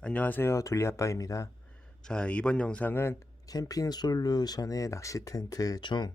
안녕하세요. 둘리아빠입니다. 자 이번 영상은 캠핑 솔루션의 낚시 텐트 중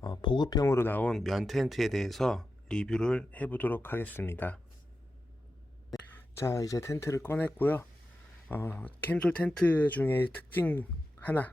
어, 보급형으로 나온 면 텐트에 대해서 리뷰를 해보도록 하겠습니다. 자 이제 텐트를 꺼냈고요. 어, 캠솔 텐트 중에 특징 하나.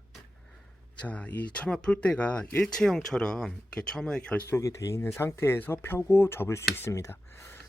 자 이 처마 풀대가 일체형처럼 이렇게 처마에 결속이 되어 있는 상태에서 펴고 접을 수 있습니다.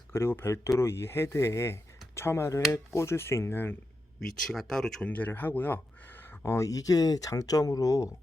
그리고 별도로 이 헤드에 처마를 꽂을 수 있는 위치가 따로 존재를 하고요. 어, 이게 장점으로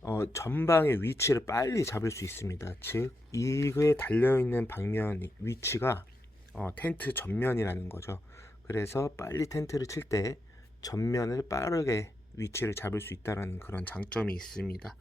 어, 전방의 위치를 빨리 잡을 수 있습니다. 즉, 이거에 달려있는 방면 위치가 어, 텐트 전면이라는 거죠. 그래서 빨리 텐트를 칠 때 전면을 빠르게 위치를 잡을 수 있다는 그런 장점이 있습니다.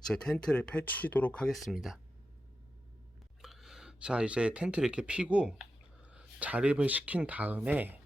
제 텐트를 펼치도록 하겠습니다. 자, 이제 텐트를 이렇게 피고 자립을 시킨 다음에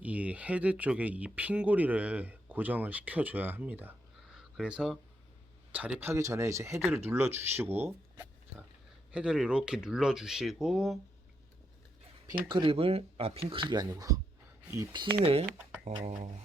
이 헤드 쪽에 이 핀고리를 고정을 시켜줘야 합니다. 그래서 자립하기 전에 이제 헤드를 눌러주시고 자, 헤드를 이렇게 눌러주시고 핀크립을 아 핀크립이 아니고 이 핀을 어,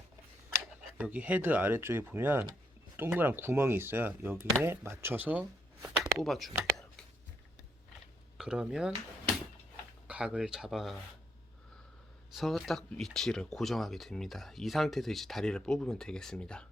여기 헤드 아래쪽에 보면 동그란 구멍이 있어요. 여기에 맞춰서 꼽아줍니다. 이렇게. 그러면 각을 잡아 서 딱 위치를 고정하게 됩니다. 이 상태에서 이제 다리를 뽑으면 되겠습니다.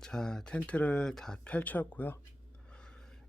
자, 텐트를 다 펼쳤고요.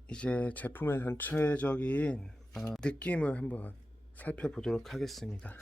이제 제품의 전체적인 어, 느낌을 한번 살펴보도록 하겠습니다.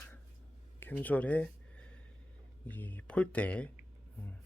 캠솔의 이 폴대 음.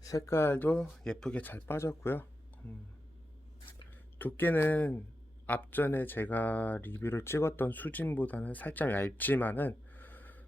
색깔도 예쁘게 잘 빠졌고요. 음. 두께는 앞전에 제가 리뷰를 찍었던 수진보다는 살짝 얇지만은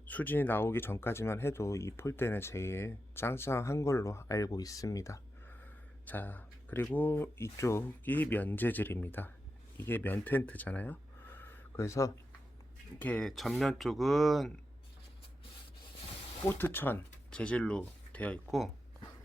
수진이 나오기 전까지만 해도 이 폴대는 제일 짱짱한 걸로 알고 있습니다. 자, 그리고 이쪽이 면 재질입니다. 이게 면 텐트잖아요. 그래서 이렇게 전면 쪽은 포트천 재질로 되어 있고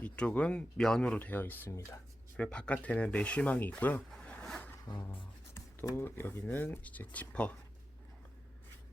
이쪽은 면으로 되어 있습니다. 바깥에는 메쉬망이 있고요. 어, 또 여기는 이제 지퍼.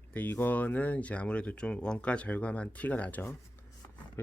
근데 이거는 이제 아무래도 좀 원가 절감한 티가 나죠.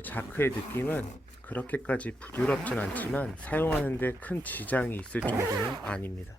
자크의 느낌은 그렇게까지 부드럽진 않지만 사용하는데 큰 지장이 있을 정도는 아닙니다.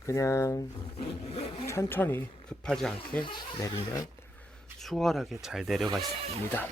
그냥 천천히 급하지 않게 내리면 수월하게 잘 내려가 있습니다.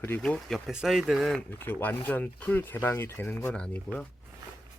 그리고 옆에 사이드는 이렇게 완전 풀 개방이 되는 건 아니고요.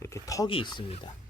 이렇게 턱이 있습니다.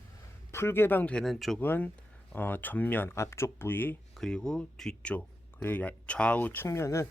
풀 개방되는 쪽은 어, 전면 앞쪽 부위 그리고 뒤쪽 그리고 야- 좌우 측면은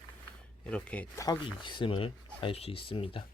이렇게 턱이 있음을 알 수 있습니다.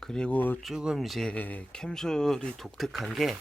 그리고 조금 이제 캠솔이 독특한 게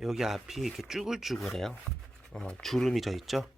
여기 앞이 이렇게 쭈글쭈글해요. 어, 주름이 져 있죠.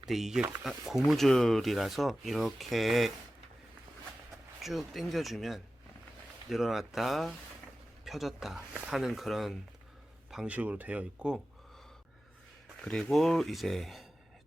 근데 이게 아, 고무줄이라서 이렇게 쭉 당겨주면 늘어났다 펴졌다 하는 그런 방식으로 되어 있고 그리고 이제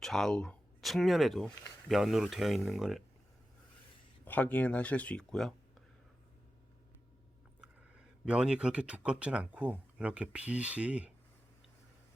좌우 측면에도 면으로 되어 있는 걸 확인하실 수 있고요. 면이 그렇게 두껍진 않고 이렇게 빛이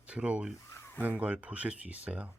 들어오는 걸 보실 수 있어요.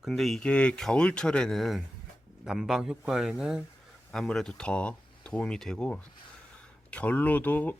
근데 이게 겨울철에는 난방 효과에는 아무래도 더 도움이 되고 결로도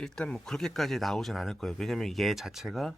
일단 뭐 그렇게까지 나오진 않을 거예요. 왜냐면 얘 자체가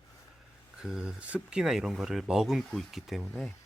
그 습기나 이런 거를 머금고 있기 때문에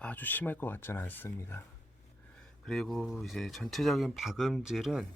아주 심할 것 같지는 않습니다. 그리고 이제 전체적인 박음질은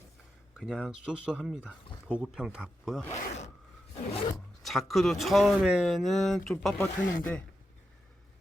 그냥 쏘쏘합니다. 보급형 답고요. 어, 자크도 처음에는 좀 뻣뻣했는데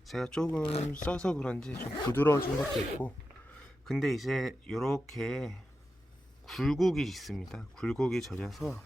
제가 조금 써서 그런지 좀 부드러워진 것도 있고 근데 이제 이렇게 굴곡이 있습니다. 굴곡이 젖어서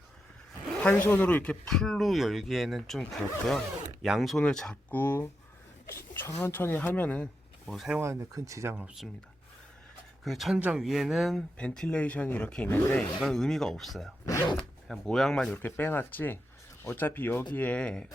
한 손으로 이렇게 풀로 열기에는 좀 그렇고요. 양손을 잡고 천천히 하면은 뭐 사용하는데 큰 지장은 없습니다. 그 천장 위에는 벤틸레이션이 이렇게 있는데 이건 의미가 없어요. 그냥 모양만 이렇게 빼놨지. 어차피 여기에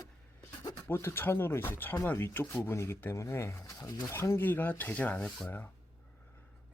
보트 천으로 이제 처마 위쪽 부분이기 때문에 이게 환기가 되진 않을 거예요.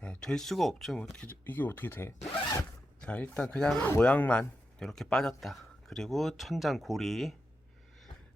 예, 될 수가 없죠. 뭐 어떻게 이게 어떻게 돼? 자 일단 그냥 모양만 이렇게 빠졌다. 그리고 천장 고리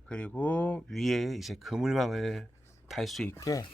그리고 위에 이제 그물망을 달 수 있게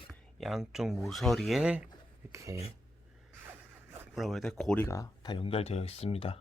양쪽 모서리에 이렇게 뭐라고 해야 돼? 고리가 다 연결되어 있습니다.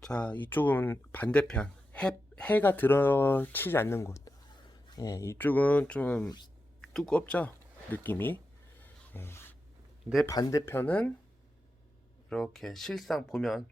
자, 이쪽은 반대편. 해, 해가 들어치지 않는 곳. 예, 이쪽은 좀 두껍죠? 느낌이. 예. 근데 반대편은 이렇게 실상 보면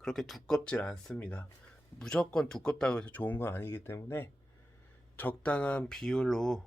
그렇게 두껍질 않습니다. 무조건 두껍다고 해서 좋은 건 아니기 때문에 적당한 비율로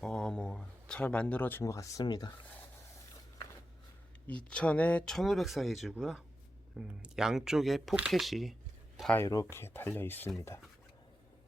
어 뭐 잘 만들어진 것 같습니다. 2000에 1500 사이즈고요. 음, 양쪽에 포켓이 다 이렇게 달려 있습니다.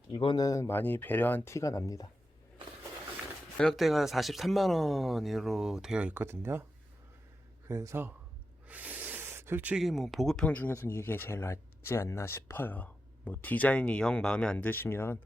이거는 많이 배려한 티가 납니다. 가격대가 43만 원으로 되어 있거든요. 그래서 솔직히 뭐 보급형 중에서는 이게 제일 낫지 않나 싶어요. 뭐 디자인이 영 마음에 안 드시면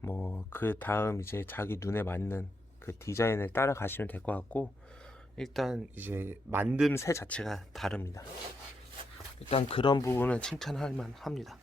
뭐 그 다음 이제 자기 눈에 맞는 그 디자인을 따라가시면 될 것 같고 일단 이제 만듦새 자체가 다릅니다. 일단 그런 부분은 칭찬할 만합니다.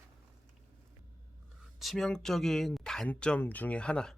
치명적인 단점 중에 하나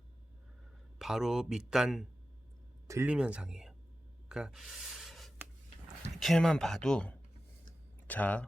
바로 밑단 들림 현상이에요. 그러니까 이렇게만 봐도 자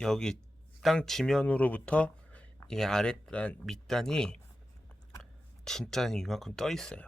여기 땅 지면으로부터 이 아랫단 밑단이 진짜 이만큼 떠 있어요.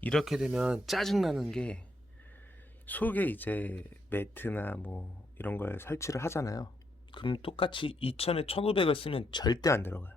이렇게 되면 짜증 나는 게 속에 이제 매트나 뭐 이런 걸 설치를 하잖아요. 그럼 똑같이 2000에 1500을 쓰면 절대 안 들어가요.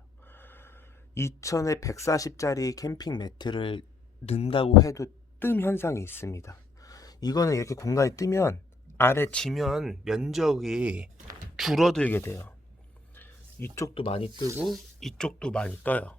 2000에 140짜리 캠핑 매트를 넣는다고 해도 뜸 현상이 있습니다. 이거는 이렇게 공간이 뜨면 아래 지면 면적이 줄어들게 돼요. 이쪽도 많이 뜨고 이쪽도 많이 떠요.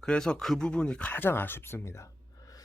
그래서 그 부분이 가장 아쉽습니다.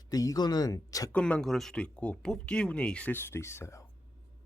근데 이거는 제 것만 그럴 수도 있고 뽑기 운이 있을 수도 있어요.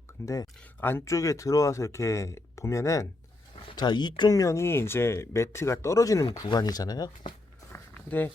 근데 안쪽에 들어와서 이렇게 보면은 자 이쪽 면이 이제 매트가 떨어지는 구간이잖아요. 근데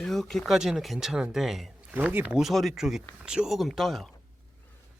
이렇게까지는 괜찮은데 여기 모서리 쪽이 조금 떠요.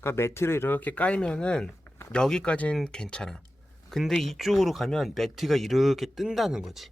그러니까 매트를 이렇게 깔면은 여기까지는 괜찮아. 근데 이쪽으로 가면 매트가 이렇게 뜬다는 거지.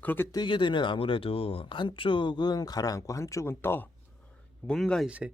그렇게 뜨게 되면 아무래도 한쪽은 가라앉고 한쪽은 떠. 뭔가 이제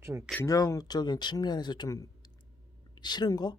좀 균형적인 측면에서 좀 싫은 거?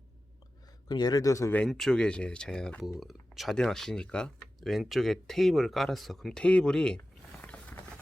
그럼 예를 들어서 왼쪽에 이제 제가 뭐 좌대 낚시니까 왼쪽에 테이블을 깔았어. 그럼 테이블이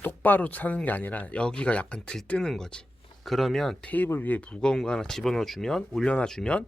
똑바로 사는 게 아니라 여기가 약간 들뜨는 거지. 그러면 테이블 위에 무거운 거 하나 집어넣어 주면 올려놔 주면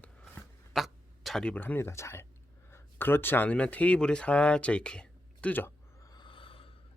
딱 자립을 합니다. 잘. 그렇지 않으면 테이블이 살짝 이렇게 뜨죠.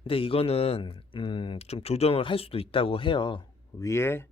근데 이거는 음, 좀 조정을 할 수도 있다고 해요. 위에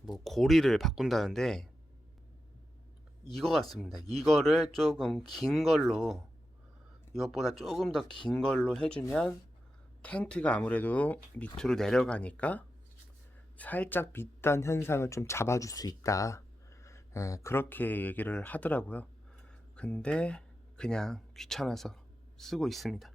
뭐 고리를 바꾼다는데 이거 같습니다. 이거를 조금 긴 걸로 이것보다 조금 더 긴 걸로 해주면 텐트가 아무래도 밑으로 내려가니까 살짝 밑단 현상을 좀 잡아줄 수 있다. 예, 그렇게 얘기를 하더라고요. 근데 그냥 귀찮아서 쓰고 있습니다.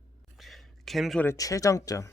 캠솔의 최장점.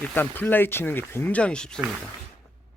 일단 플라이 치는 게 굉장히 쉽습니다.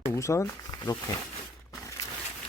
우선 이렇게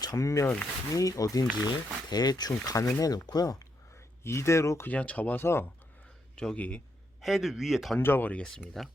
전면이 어딘지 대충 가늠해 놓고요. 이대로 그냥 접어서 저기 헤드 위에 던져버리겠습니다.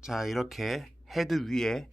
자, 이렇게 헤드 위에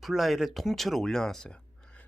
플라이를 통째로 올려놨어요.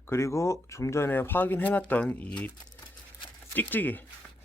그리고 좀 전에 확인해놨던 이 찍찍이,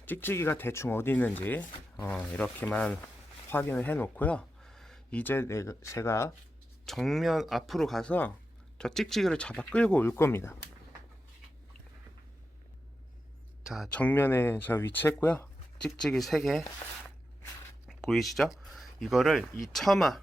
찍찍이가 대충 어디 있는지 어, 이렇게만 확인을 해놓고요. 이제 내가, 제가 정면 앞으로 가서 저 찍찍이를 잡아 끌고 올 겁니다. 자, 정면에 제가 위치했고요. 찍찍이 3개 보이시죠? 이거를 이 처마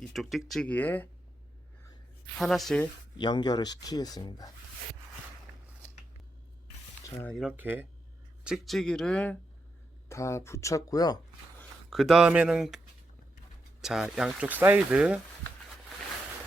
이쪽 찍찍이에 하나씩 연결을 시키겠습니다. 자, 이렇게 찍찍이를 다 붙였고요. 그 다음에는 자, 양쪽 사이드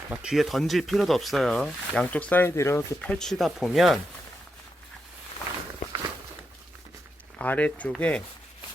막 뒤에 던질 필요도 없어요. 양쪽 사이드 이렇게 펼치다 보면 아래쪽에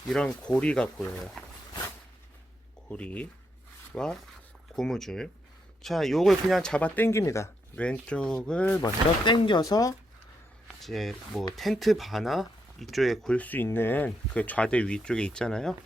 이런 고리가 보여요. 고리와 고무줄. 자, 요걸 그냥 잡아 당깁니다. 왼쪽을 먼저 당겨서 이제 뭐 텐트 바나 이쪽에 골수 있는 그 좌대 위쪽에 있잖아요.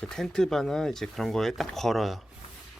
그 텐트 바나 이제 그런 거에 딱 걸어요.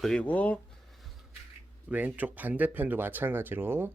그리고 왼쪽 반대편도 마찬가지로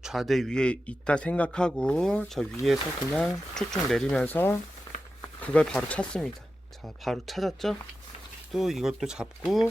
좌대 위에 있다 생각하고 저 위에서 그냥 쭉쭉 내리면서 그걸 바로 찾습니다. 자, 바로 찾았죠? 또 이것도 잡고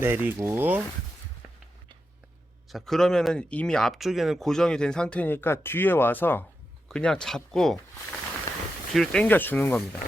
내리고 자, 그러면은 이미 앞쪽에는 고정이 된 상태니까 뒤에 와서 그냥 잡고 뒤로 당겨 주는 겁니다.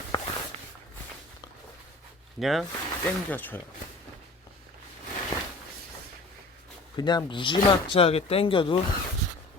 그냥 당겨 줘요. 그냥 무지막지하게 당겨도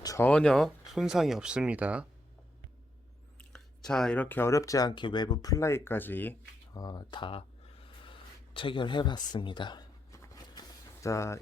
전혀 손상이 없습니다. 자, 이렇게 어렵지 않게 외부 플라이까지 어, 다 체결해 봤습니다. 자,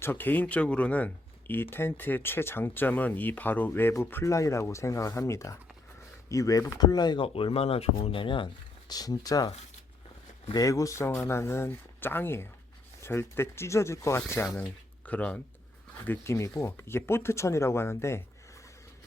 저 개인적으로는 이 텐트의 최장점은 이 바로 외부 플라이라고 생각을 합니다. 이 외부 플라이가 얼마나 좋으냐면 진짜 내구성 하나는 짱이에요. 절대 찢어질 것 같지 않은 그런 느낌이고 이게 볼트천이라고 하는데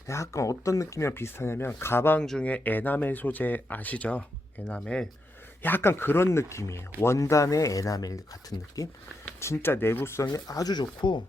약간 어떤 느낌이랑 비슷하냐면 가방 중에 에나멜 소재 아시죠? 에나멜 약간 그런 느낌이에요. 원단의 에나멜 같은 느낌? 진짜 내구성이 아주 좋고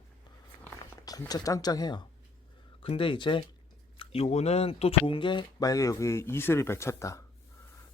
진짜 짱짱해요. 근데 이제 요거는 또 좋은 게 만약에 여기 이슬이 맺혔다.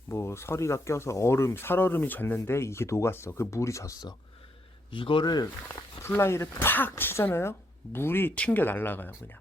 뭐 서리가 껴서 얼음, 살얼음이 졌는데 이게 녹았어. 그 물이 졌어. 이거를 플라이를 팍 치잖아요. 물이 튕겨 날아가요, 그냥.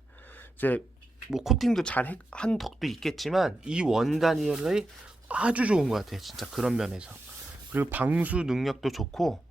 이제 뭐 코팅도 잘 한 덕도 있겠지만 이 원단이 아주 좋은 것 같아요. 진짜 그런 면에서. 그리고 방수 능력도 좋고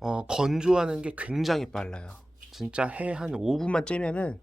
어, 건조하는 게 굉장히 빨라요. 진짜 해 한 5분만 째면은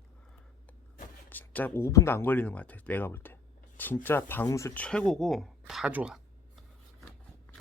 진짜 5분도 안 걸리는 것 같아요. 내가 볼 때. 진짜 방수 최고고 다 좋아.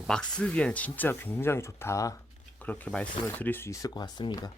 막 쓰기에는 진짜 굉장히 좋다. 그렇게 말씀을 드릴 수 있을 것 같습니다.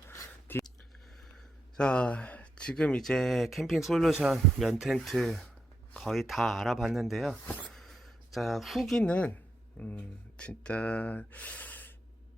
디- 자, 지금 이제 캠핑 솔루션 면 텐트 거의 다 알아봤는데요. 자, 후기는 음, 진짜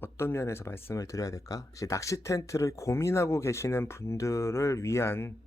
어떤 면에서 말씀을 드려야 될까? 이제 낚시 텐트를 고민하고 계시는 분들을 위한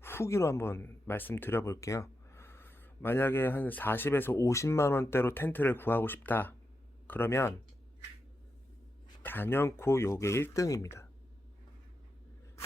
후기로 한번 말씀드려 볼게요. 만약에 한 40에서 50만 원대로 텐트를 구하고 싶다. 그러면 단연코 요게 1등입니다.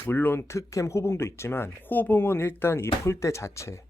물론 특캠 호봉도 있지만 호봉은 일단 이 폴대 자체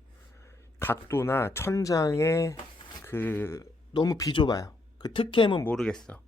각도나 천장에 그 너무 비좁아요. 그 특캠은 모르겠어.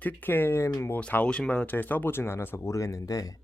특캠 뭐 4, 50만 원짜리 써보진 않아서 모르겠는데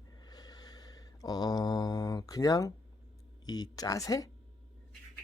어 그냥 이 짜세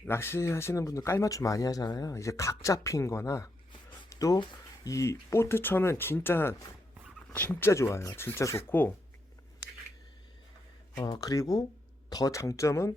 낚시하시는 분들 깔맞춤 많이 하잖아요. 이제 각 잡힌 거나 또 이 보트천은 진짜 진짜 좋아요. 진짜 좋고 어 그리고 더 장점은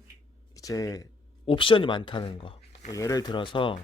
이제 옵션이 많다는 거. 뭐 예를 들어서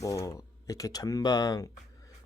뭐 이렇게 전방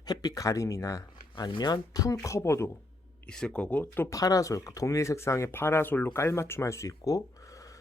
햇빛 가림이나 아니면 풀 커버도 있을 거고 또 파라솔 동일 색상의 파라솔로 깔맞춤 할 수 있고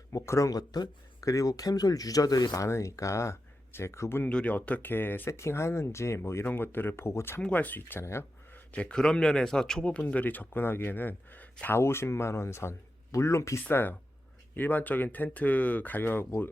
뭐 그런 것들 그리고 캠솔 유저들이 많으니까 이제 그분들이 어떻게 세팅하는지 뭐 이런 것들을 보고 참고할 수 있잖아요. 이제 그런 면에서 초보분들이 접근하기에는 4, 50만 원 선. 물론 비싸요. 일반적인 텐트 가격 뭐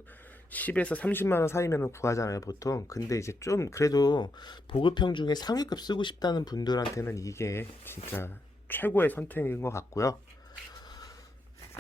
10에서 30만 원 사이면 구하잖아요, 보통. 근데 이제 좀 그래도 보급형 중에 상위급 쓰고 싶다는 분들한테는 이게 진짜 최고의 선택인 것 같고요.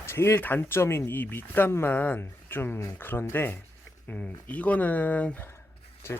제일 단점인 이 밑단만 좀 그런데 음, 이거는 이제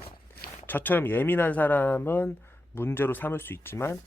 저처럼 예민한 사람은 문제로 삼을 수 있지만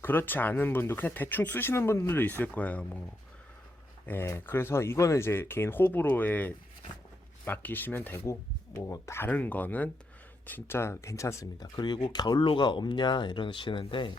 그렇지 않은 분들 그냥 대충 쓰시는 분들도 있을 거예요. 뭐 예, 그래서 이거는 이제 개인 호불호에 맡기시면 되고 뭐 다른 거는 진짜 괜찮습니다. 그리고 겨울로가 없냐 이러시는데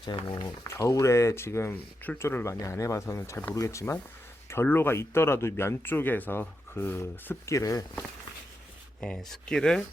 제가 뭐 겨울에 지금 출조를 많이 안 해봐서는 잘 모르겠지만 결로가 있더라도 면 쪽에서 그 습기를 예, 습기를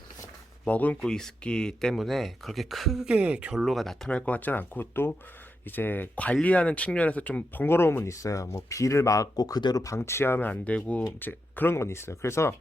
머금고 있기 때문에 그렇게 크게 결로가 나타날 것 같지는 않고 또 이제 관리하는 측면에서 좀 번거로움은 있어요. 뭐 비를 막고 그대로 방치하면 안 되고 이제 그런 건 있어요. 그래서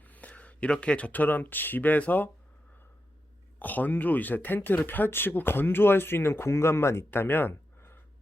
이렇게 저처럼 집에서 건조 이제 텐트를 펼치고 건조할 수 있는 공간만 있다면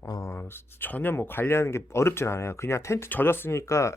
어 전혀 뭐 관리하는 게 어렵진 않아요. 그냥 텐트 젖었으니까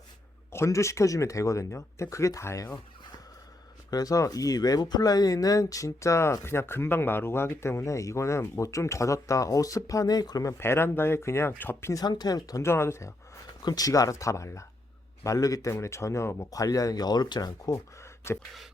건조시켜주면 되거든요. 그게 다예요. 그래서 이 외부 플라이는 진짜 그냥 금방 마르고 하기 때문에 이거는 뭐 좀 젖었다 어 습하네 그러면 베란다에 그냥 접힌 상태로 던져놔도 돼요 그럼 지가 알아서 다 말라 마르기 때문에 전혀 뭐 관리하는 게 어렵진 않고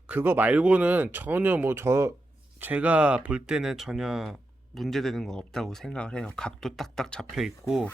그거 말고는 전혀 뭐 저 제가 볼 때는 전혀 문제되는 거 없다고 생각을 해요 각도 딱딱 잡혀 있고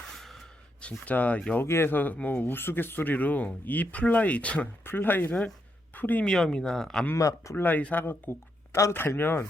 진짜 여기에서 뭐 우스갯소리로 이 플라이 있잖아 플라이를 프리미엄이나 안막 플라이 사갖고 따로 달면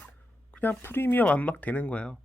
그냥 프리미엄 안막 되는 거예요.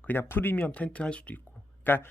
그냥 프리미엄 텐트 할 수도 있고. 그러니까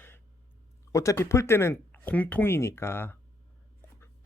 어차피 풀 때는 공통이니까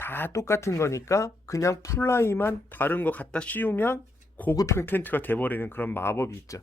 다 똑같은 거니까 그냥 플라이만 다른 거 갖다 씌우면 고급형 텐트가 돼버리는 그런 마법이 있죠.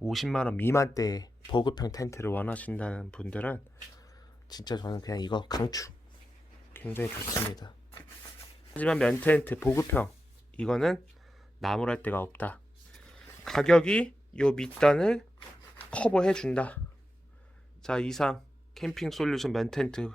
50만 원 미만대 보급형 텐트를 원하신다는 분들은 진짜 저는 그냥 이거 강추. 굉장히 좋습니다. 하지만 면 텐트 보급형 이거는 나무랄 데가 없다. 가격이 요 밑단을 커버해 준다. 자 이상 캠핑 솔루션 면 텐트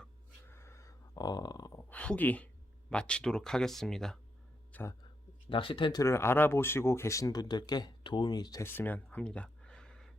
어, 후기 마치도록 하겠습니다. 자 낚시 텐트를 알아보시고 계신 분들께 도움이 됐으면 합니다.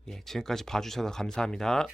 예, 지금까지 봐주셔서 감사합니다.